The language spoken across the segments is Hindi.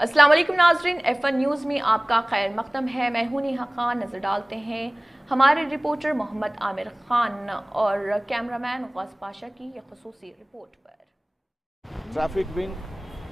अस्सलाम वालेकुम नाजरीन एफ़ न्यूज़ में आपका खैर मकदम है। मैं हूँ नेहा खान, नज़र डालते हैं हमारे रिपोर्टर मोहम्मद आमिर खान और कैमरामैन गौस पाशा की यह खसूसी रिपोर्ट पर। ट्रैफ़िक विंग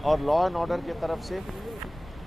और लॉ एंड ऑर्डर की तरफ़ से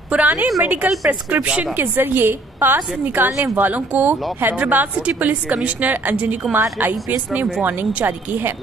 पुराने मेडिकल प्रेस्क्रिप्शन के ज़रिए पास निकालने वालों को Hyderabad city police commissioner Anjani Kumar IPS ने वार्निंग जारी की है।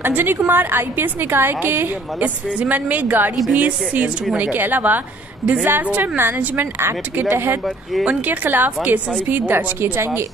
अंजनी कुमार आईपीएस ने कहा है कि इस जिमन में गाड़ी भी सीज होने के अलावा डिजास्टर मैनेजमेंट एक्ट के तहत उनके खिलाफ केसेस भी दर्ज किए जाएँगे।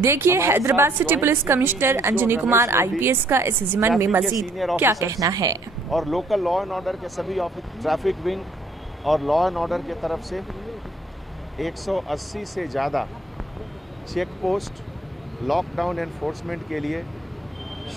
देखिए Hyderabad city police commissioner Anjani Kumar IPS का इस जिमन में मजीद क्या कहना है? और लोकल लॉ एंड ऑर्डर के सभी ऑफ़िस ट्रैफ़िक विंग और लॉ एंड ऑर्डर की तरफ़ से 180 से ज़्यादा चेक पोस्ट लॉकडाउन एनफोर्समेंट के लिए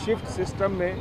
शिफ्ट सिस्टम में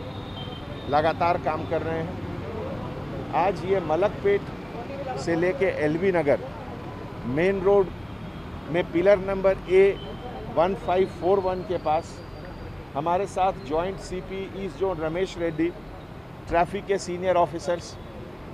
लगातार काम कर रहे हैं। आज ये मलकपेट से लेके एलबी नगर मेन रोड में पिलर नंबर ए 1541 के पास हमारे साथ joint CP east zone Ramesh Reddy traffic के सीनियर ऑफिसर्स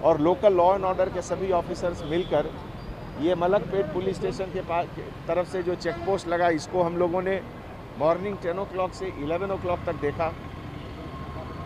और लोकल लॉ एंड ऑर्डर के सभी ऑफिसर्स मिलकर ये मलकपेट पुलिस स्टेशन के पास तरफ़ से जो चेक पोस्ट लगा, इसको हम लोगों ने मॉर्निंग टेन ओ से इलेवन ओ तक देखा।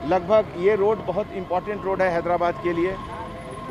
लगभग ये रोड बहुत इंपॉर्टेंट रोड है हैदराबाद के लिए।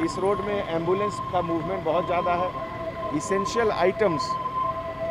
इस रोड में एंबुलेंस का मूवमेंट बहुत ज़्यादा है। इसेंशियल आइटम्स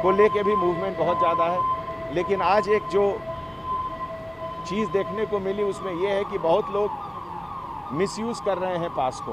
को लेके भी मूवमेंट बहुत ज़्यादा है। लेकिन आज एक जो चीज़ देखने को मिली, उसमें यह है कि बहुत लोग मिसयूज़ कर रहे हैं पास को।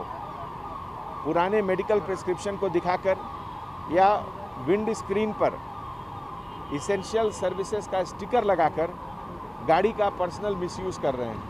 पुराने मेडिकल प्रिस्क्रिप्शन को दिखाकर या विंड स्क्रीन पर इसेंशियल सर्विसेज़ का स्टिकर लगाकर गाड़ी का पर्सनल मिसयूज़ कर रहे हैं।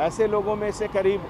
ऐसे लोगों में से करीब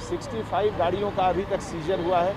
65 गाड़ियों का अभी तक सीजर हुआ है।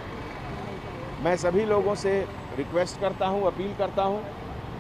मैं सभी लोगों से रिक्वेस्ट करता हूँ, अपील करता हूँ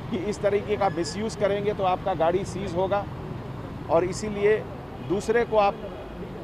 कि इस तरीके का मिसयूज़ करेंगे तो आपका गाड़ी सीज होगा और इसीलिए दूसरे को आप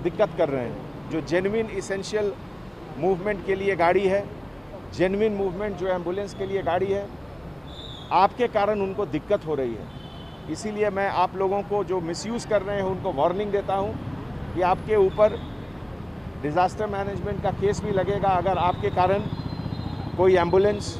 दिक्कत कर रहे हैं। जो जेनविन इसेंशियल मूवमेंट के लिए गाड़ी है जेनविन मूवमेंट जो एंबुलेंस के लिए गाड़ी है, आपके कारण उनको दिक्कत हो रही है। इसीलिए मैं आप लोगों को जो मिसयूज़ कर रहे हैं, उनको वार्निंग देता हूँ कि आपके ऊपर डिज़ास्टर मैनेजमेंट का केस भी लगेगा। अगर आपके कारण कोई एंबुलेंस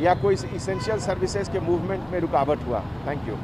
या कोई इसेंशियल सर्विसेज़ के मूवमेंट में रुकावट हुआ। थैंक यू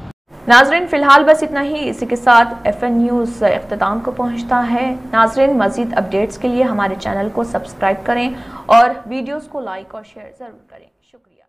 नाजरीन, फ़िलहाल बस इतना ही। इसी के साथ एफ़ एन न्यूज़ अख्ताम को पहुँचता है। नाजरीन, मज़ीद अपडेट्स के लिए हमारे चैनल को सब्सक्राइब करें और वीडियोज़ को लाइक और शेयर ज़रूर करें। शुक्रिया।